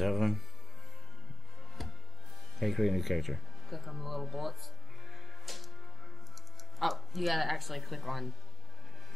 Seven. How you create a new character? Click on the little bullets. Oh, you gotta actually click on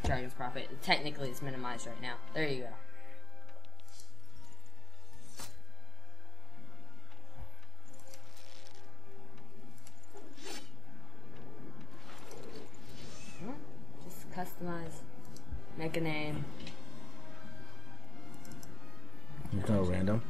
Dragon's Prophet. Technically, it's minimized right now. There you go. Just customize. Make a name. There's no random.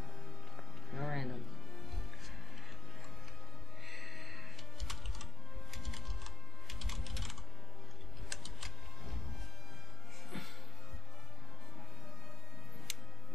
No random. Um.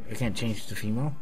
I can't change to female.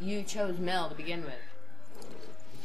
You chose male to begin with.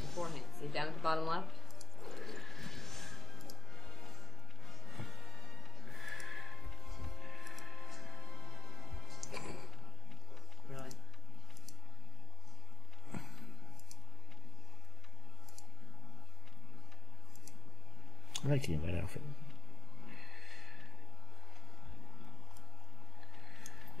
Beforehand. See down at the bottom left? Like in that outfit.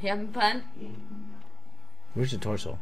You having fun? Where's the torso?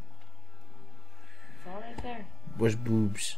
It's all right there. Where's boobs?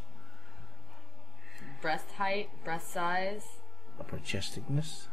Breast height, breast size. Upper chest thickness.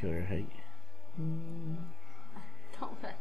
Shoulder height. Don't let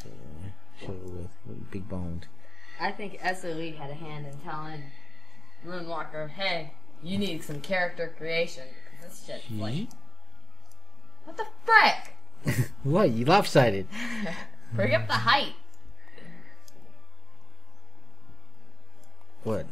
So, uh, shoulder width. Big boned. I think SOE had a hand in telling Runewaker, hey, you need some character creation. this shit's like, what the frick? what? You lopsided. Bring up the height. What?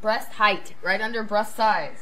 Breast height, right under breast size.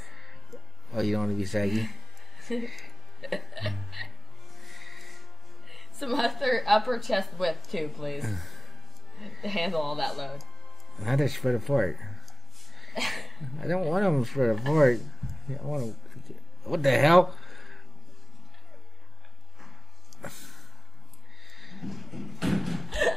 Oh, you don't want to be saggy? Some other upper chest width too, please. to handle all that load. How they spread apart? I don't want them spread apart. I want them. What the hell?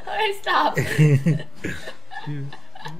Alright, stop. there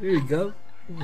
you go.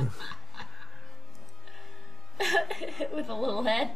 With a little head.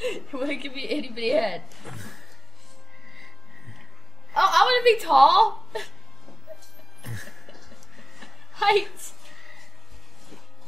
It could be itty bitty head. Oh, I want to be tall. Height.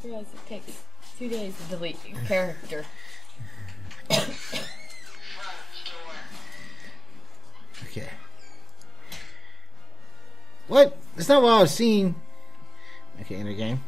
Realize it takes two days to delete your character. Okay. What? That's not what I was seeing. Okay, enter game.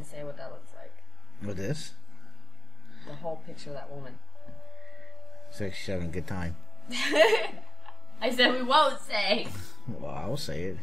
We won't say what that looks like. With this, The whole picture of that woman. it's like she's having a good time. I said we won't say. Well, I'll say it.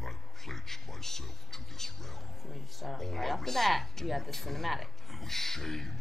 I pledged myself to this realm So we start off right off the bat. You got the cinematic. with shame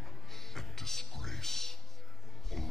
and disgrace.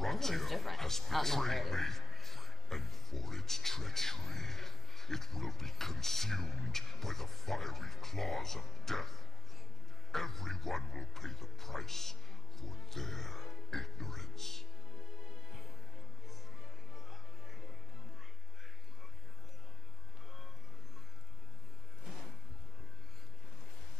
Oratio different. has I don't know where betrayed me, and for its treachery, it will be consumed by the fiery claws of death. Everyone will pay the price for their ignorance.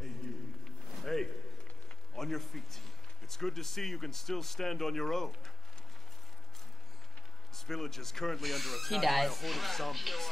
Hey, you. Hey, on your feet. It's good to see you can still stand on your own. This village is currently under attack by a horde of zombies.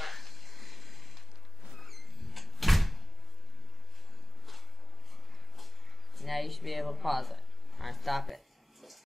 Now you should be able to pause it. Alright, stop it.